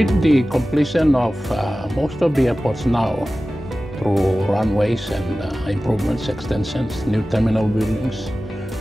with the completion of uh, most of the airports now through runways and uh, improvements, extensions, new terminal buildings,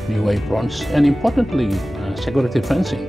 new aprons, and importantly, uh, security fencing.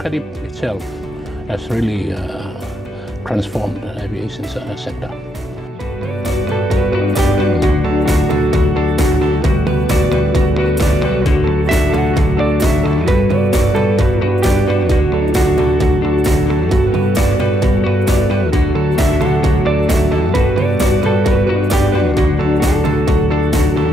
CADIP itself has really uh, transformed the aviation sector.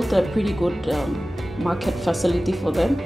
Built a pretty good um, market facility for them.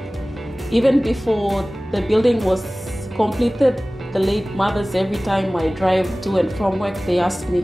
Even before the building was completed, the late mothers, every time I drive to and from work, they ask me,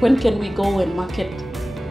when can we go and market,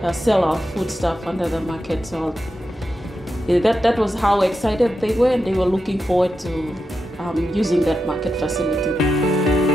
uh, sell our food stuff under the market? So that, that was how excited they were and they were looking forward to um, using that market facility.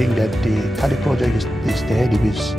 Think that the CADIP project is, is the ADB's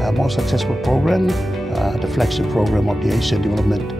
uh, most successful program, uh, the flagship program of the Asian Development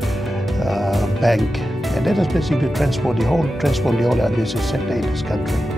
uh, Bank, and that has basically transformed the whole, transformed the whole aviation sector in this country.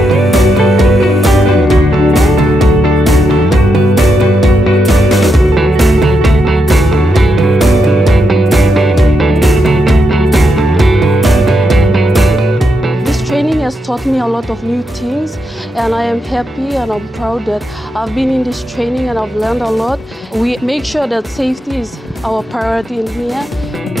Has taught me a lot of new things and I am happy and I'm proud that I've been in this training and I've learned a lot. We make sure that safety is our priority in here.